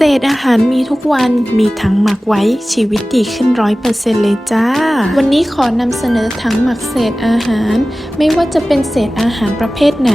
เศษอาหารมีทุกวันมีถังหมักไว้ชีวิตดีขึ้นร้อยเปอร์เซ็นต์เลยจ้า วันนี้ขอนำเสนอถังหมักเศษอาหาร ไม่ว่าจะเป็นเศษอาหารประเภทไหน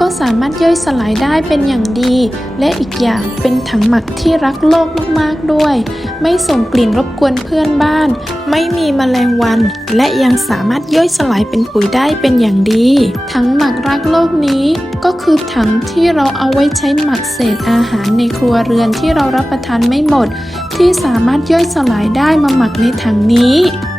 ก็สามารถย่อยสลายได้เป็นอย่างดี และอีกอย่างเป็นถังหมักที่รักโลกมากๆด้วย ไม่ส่งกลิ่นรบกวนเพื่อนบ้าน ไม่มีแมลงวัน และยังสามารถย่อยสลายเป็นปุ๋ยได้เป็นอย่างดี ถังหมักรักโลกนี้ ก็คือถังที่เราเอาไว้ใช้หมักเศษอาหารในครัวเรือนที่เรารับประทานไม่หมด ที่สามารถย่อยสลายได้มาหมักในถังนี้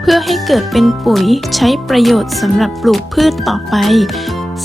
เพื่อให้เกิดเป็นปุ๋ยใช้ประโยชน์สำหรับปลูกพืชต่อไป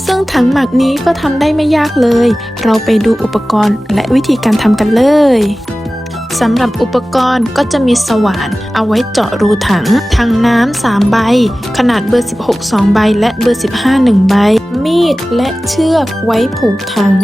ซึ่งถังหมักนี้ก็ทำได้ไม่ยากเลย เราไปดูอุปกรณ์และวิธีการทำกันเลย สำหรับอุปกรณ์ก็จะมีสว่านเอาไว้เจาะรูถัง ถังน้ำ3ใบ ขนาดเบอร์ 16 2 ใบ และเบอร์ 15 1 ใบ มีดและเชือกไว้ผูกถัง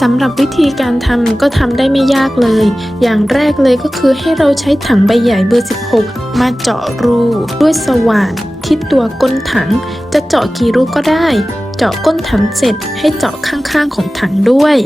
สำหรับวิธีการทำก็ทำได้ไม่ยากเลย อย่างแรกเลยก็คือให้เราใช้ถังใบใหญ่เบอร์ 16 มาเจาะรูด้วยสว่านที่ตัวก้นถัง จะเจาะกี่รูก็ได้ เจาะก้นถังเสร็จให้เจาะข้างๆของถังด้วย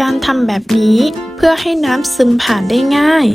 การทำแบบนี้เพื่อให้น้ำซึมผ่านได้ง่าย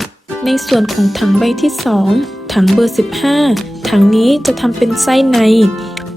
ในส่วนของถังใบที่ 2 ถังเบอร์ 15 ถังนี้จะทำเป็นไส้ใน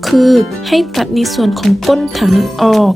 คือให้ตัดในส่วนของก้นถังออก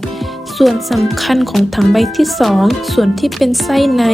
ส่วนสำคัญของถังใบที่ 2 ส่วนที่เป็นไส้ใน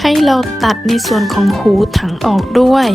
ให้เราตัดในส่วนของหูถังออกด้วย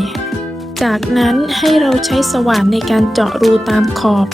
จากนั้นให้เราใช้สว่านในการเจาะรูตามขอบ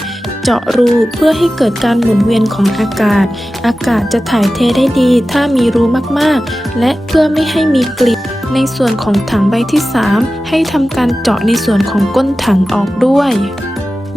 เจาะรูเพื่อให้เกิดการหมุนเวียนของอากาศ อากาศจะถ่ายเทได้ดีถ้ามีรูมากๆ และเพื่อไม่ให้มีกลิ่นในส่วนของถังใบที่ 3 ให้ทำการเจาะในส่วนของก้นถังออกด้วย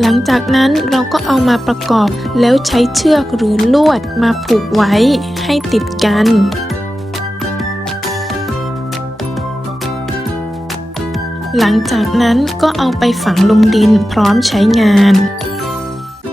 หลังจากนั้นเราก็เอามาประกอบแล้วใช้เชือกหรือลวดมาผูกไว้ให้ติดกัน หลังจากนั้นก็เอาไปฝังลงดินพร้อมใช้งาน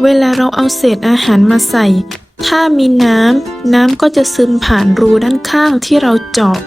เวลาเราเอาเศษอาหารมาใส่ ถ้ามีน้ำ น้ำก็จะซึมผ่านรูด้านข้างที่เราเจาะ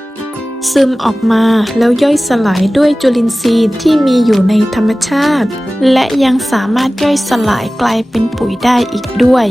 ซึมออกมาแล้วย่อยสลายด้วยจุลินทรีย์ที่มีอยู่ในธรรมชาติ และยังสามารถย่อยสลายกลายเป็นปุ๋ยได้อีกด้วย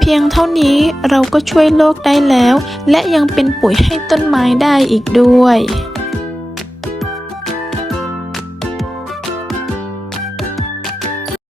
เพียงเท่านี้เราก็ช่วยโลกได้แล้ว และยังเป็นปุ๋ยให้ต้นไม้ได้อีกด้วย